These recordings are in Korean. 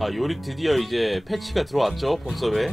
아 요릭 드디어 이제 패치가 들어왔죠 본섭에.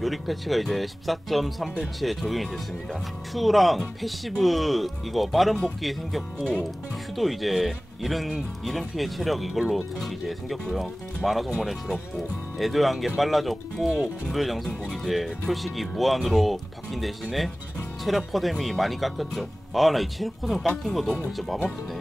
요릭 패치가 이제 14.3 패치에 적용이 됐습니다. Q랑 passive 이거 빠른 복귀 생겼고 Q도 이제 잃은 잃은 피해 체력 이걸로 다시 이제 생겼고요. 마나 소모는 줄었고 애도의 안개 빨라졌고 군도의 장송곡 이제 표식이 무한으로 바뀐 대신에 체력 퍼뎀이 많이 깎였죠. 아 나 이 체력 퍼뎀 깎인 거 너무 진짜 맘 아프네.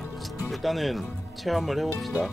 일단은 체험을 해봅시다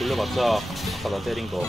돌려봤자 아까 나 때린 거.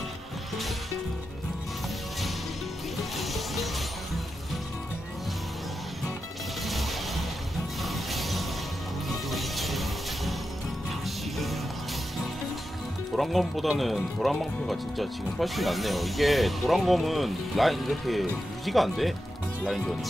도란검보다는 도란방패가 진짜 지금 훨씬 낫네요. 이게 도란검은 라인 이렇게 유지가 안돼? 라인전이.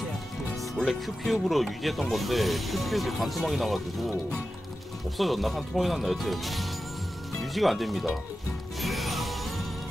원래 큐피읍으로 유지했던 건데 큐피읍이 반토막이 나가지고 없어졌나? 반토막이 났나? 여튼 유지가 안 됩니다.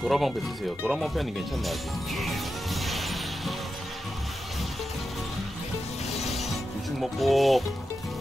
도라방패 드세요. 도라방패는 괜찮네 아직. 유식 먹고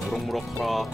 무럭무럭 하라.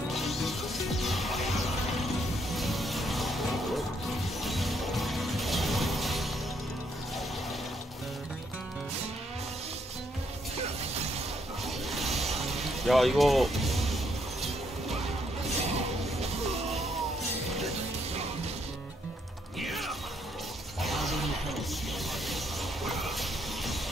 야 이거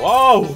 wow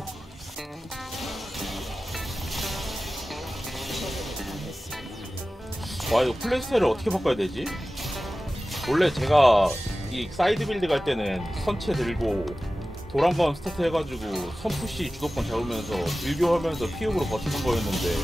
와 이거 플레이스타일을 어떻게 바꿔야 되지? 원래 제가 이 사이드 build 갈 때는 선체 들고 도란검 스타트 해가지고 선푸시 주도권 잡으면서 밀고 하면서 피흡으로 버티는 거였는데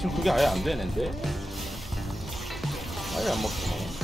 지금 그게 아예 안 되는데? 아예 안 먹히네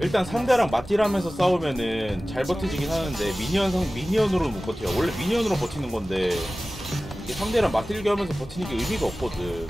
일단 상대랑 맞딜하면서 싸우면은 잘 버티지긴 하는데 minion 상 minion으로는 못 버텨요. 원래 minion으로 버티는 건데 이게 상대랑 맞딜게 하면서 버티는 게 의미가 없거든.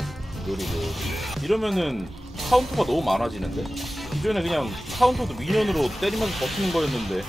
요릭도 이러면은 카운터가 너무 많아지는데 기존에 그냥 카운터도 minion으로 때리면서 버티는 거였는데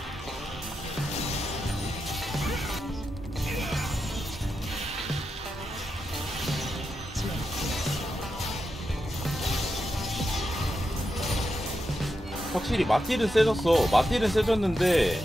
확실히 맞딜은 세졌어. 맞딜은 세졌는데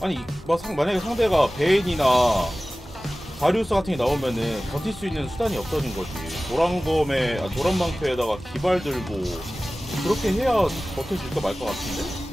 아니 만약에 상대가 베인이나 바리우스 같은 게 나오면은 버틸 수 있는 수단이 없어진 거지. 도란검에 아, 도란방패에다가 기발 들고 그렇게 해야 버텨줄까 말 것 같은데.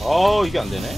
아 이게 안 되네.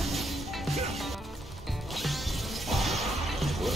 뭐야?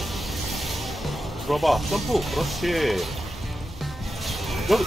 들어봐 점프 그렇지.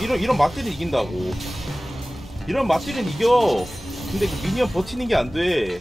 이런 이런 맞딜이 이긴다고. 이런 맞딜은 이겨. 근데 그 minion 버티는 게 안 돼.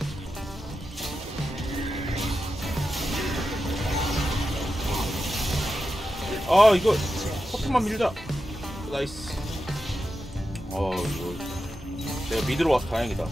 아 이거 커트만 밀자. nice. 어 이거 내가 mid로 와서 다행이다.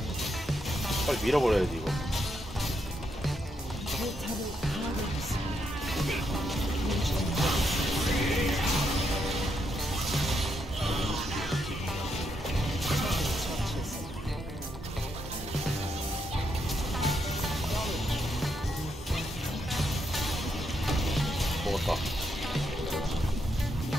빨리 밀어버려야지 이거.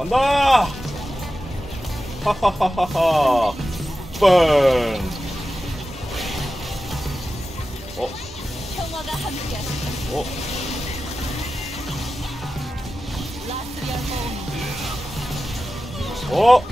간다! 하하하하하. 뻥! 어? 어? 어?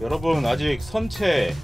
여러분 아직 선체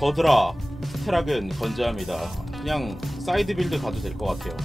거드라 스테락은 건재합니다. 그냥 사이드 build 가도 될 것 같아요.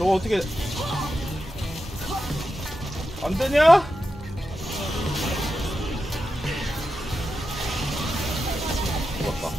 저거 어떻게 안 되냐? 죽었다.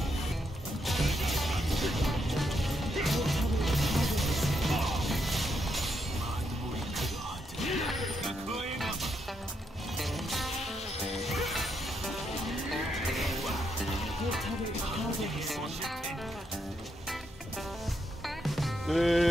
끝.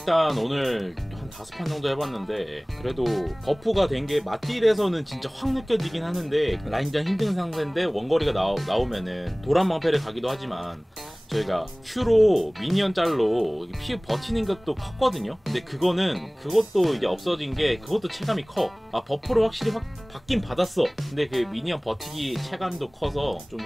일단 오늘 한 다섯 판 정도 해봤는데 그래도 buff가 된 게 맞딜에서는 진짜 확 느껴지긴 하는데 라인전 힘든 상태인데 원거리가 나오, 나오면은 도란방패를 가기도 하지만 저희가 Q로 minion 짤로 피 버티는 것도 컸거든요. 근데 그거는 그것도 이제 없어진 게 그것도 체감이 커. 아 buff를 확실히 확 받긴 받았어. 근데 그 minion 버티기 체감도 커서 좀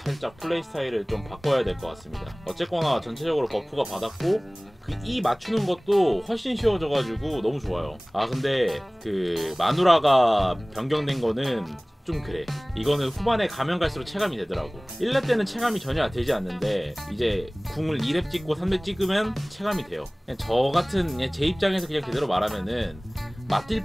살짝 플레이 스타일을 좀 바꿔야 될 것 같습니다. 어쨌거나 전체적으로 buff가 받았고 그 E 맞추는 것도 훨씬 쉬워져가지고 너무 좋아요. 아 근데 그 마누라가 변경된 거는 좀 그래. 이거는 후반에 가면 갈수록 체감이 되더라고. 1렙 때는 체감이 전혀 되지 않는데 이제 궁을 2렙 찍고 3렙 찍으면 체감이 돼요. 그냥 저 같은 제 입장에서 그냥 그대로 말하면은 맞딜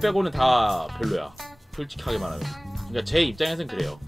빼고는 다 별로야. 솔직하게 말하면. 그러니까 제 입장에서는 그래요.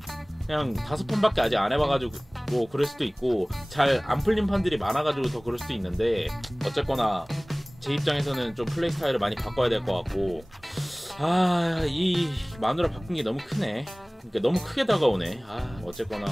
그냥 다섯 판밖에 아직 안 해봐가지고 뭐 그럴 수도 있고 잘 안 풀린 판들이 많아가지고 더 그럴 수도 있는데 어쨌거나 제 입장에서는 좀 플레이 스타일을 많이 바꿔야 될 것 같고 아 이 마누라 바꾼 게 너무 크네. 그러니까 너무 크게 다가오네. 아 어쨌거나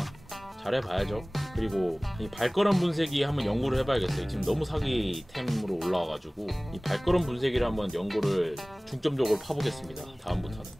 잘해봐야죠. 그리고 이 발걸음 분쇄기 한번 연구를 해봐야겠어요. 지금 너무 사기템으로 올라와가지고 이 발걸음 분쇄기를 한번 연구를 중점적으로 파보겠습니다. 다음부터는